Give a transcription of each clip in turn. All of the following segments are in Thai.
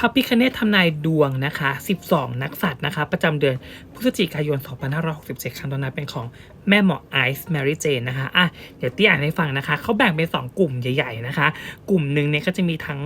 ระพิคเนตทำนายดวงนะคะ 12 นักสัตว์นะคะ ประจำเดือนพฤศจิกายน 2567ครั้งตอนนั้นเป็นของแม่หมอไอซ์แมรี่เจนนะคะอะเดี๋ยวตี้อ่านให้ฟังนะคะ เขาแบ่งเป็น 2 กลุ่มใหญ่ ๆ นะคะ กลุ่มหนึ่งเนี่ยก็จะมีทั้ง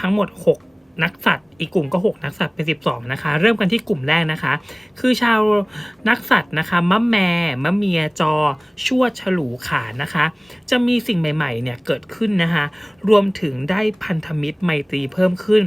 ทั้งหมด 6 นักสัตว์อีกกลุ่มก็ 6 นักสัตว์เป็น 12 นะคะ เริ่มกันที่กลุ่มแรกนะคะ คือชาวนักสัตว์นะคะมะแมมะเมียจอชวดฉลูขานนะคะ จะมีสิ่งใหม่ๆเนี่ยเกิดขึ้นนะคะ รวมถึงได้พันธมิตรไมตรีเพิ่มขึ้น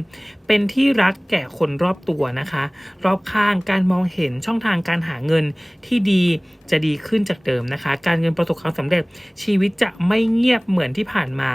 เป็นที่รักแก่คนรอบตัวนะคะ รอบข้างการมองเห็นช่องทางการหาเงินที่ดีจะดีขึ้นจากเดิมนะคะ การเงินประสบความสำเร็จชีวิตจะไม่เงียบเหมือนที่ผ่านมา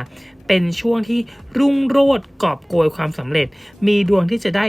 เป็นช่วงที่รุ่งโรจน์กอบโกยความสำเร็จ มีดวงที่จะได้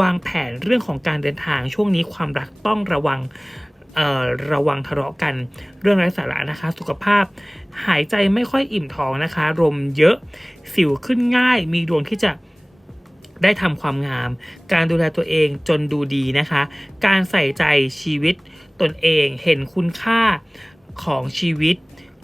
วางแผนเรื่องของการเดินทางช่วงนี้ความรักต้องระวังเอ่อระวังทะเลาะกันเรื่องไร้สาระนะคะ สุขภาพหายใจไม่ค่อยอิ่มท้องนะคะ ลมเยอะสิวขึ้นง่าย มีดวงที่จะได้ทำความงาม การดูแลตัวเองจนดูดีนะคะ การใส่ใจชีวิตตนเองเห็นคุณค่าของชีวิต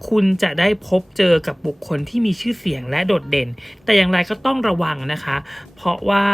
คุณจะได้พบเจอกับบุคคลที่มีชื่อเสียงและโดดเด่น แต่อย่างไรก็ต้องระวังนะคะ เพราะว่า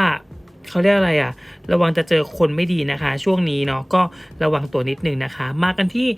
เขาเรียกอะไรอะระวังจะเจอคนไม่ดีนะคะ ช่วงนี้เนาะก็ระวังตัวนิดนึงนะคะ มากันที่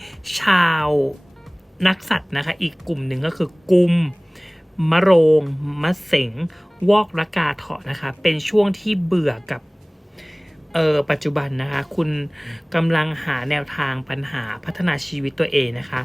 ชาวนักสัตว์นะคะ อีกกลุ่มหนึ่งก็คือกุมมะโรงมะเสงวอกระกาเถาะนะคะ เป็นช่วงที่เบื่อกับ เออปัจจุบันนะคะ คุณกำลังหาแนวทางปัญหาพัฒนาชีวิตตัวเองนะคะ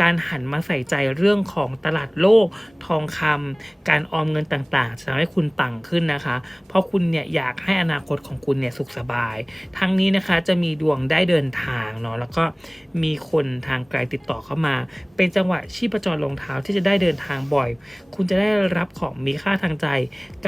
การหันมาใส่ใจเรื่องของตลาดโลกทองคำการออมเงินต่างๆจะทำให้คุณปังขึ้นนะคะ เพราะคุณเนี่ยอยากให้อนาคตของคุณเนี่ยสุขสบาย ทั้งนี้นะคะจะมีดวงได้เดินทางเนาะแล้วก็มีคนทางไกลติดต่อเข้ามา เป็นจังหวะชีพจรลงเท้าที่จะได้เดินทางบ่อย คุณจะได้รับของมีค่าทางใจ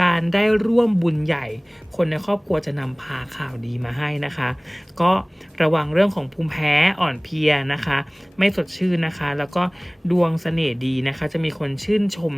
การได้ร่วมบุญใหญ่ คนในครอบครัวจะนำพาข่าวดีมาให้นะคะ ก็ระวังเรื่องของภูมิแพ้อ่อนเพลียนะคะ ไม่สดชื่นนะคะ แล้วก็ดวงเสน่ห์ดีนะคะ จะมีคนชื่นชม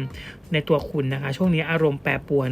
ในตัวคุณนะคะ ช่วงนี้อารมณ์แปรปรวน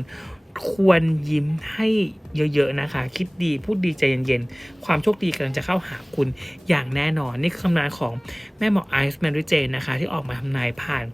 ควรยิ้มให้เยอะๆนะคะ คิดดีพูดดีใจเย็นๆ ความโชคดีกำลังจะเข้าหาคุณอย่างแน่นอน นี่คือคำนายของแม่หมอไอซ์แมนริเจนนะคะ ที่ออกมาทำนายผ่าน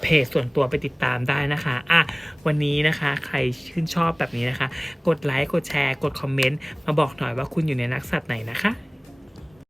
เพจส่วนตัวไปติดตามได้นะคะอะวันนี้นะคะ ใครชื่นชอบแบบนี้นะคะ กดไลค์กดแชร์ กดคอมเมนต์มาบอกหน่อยว่าคุณอยู่ในนักสัตว์ไหนนะคะ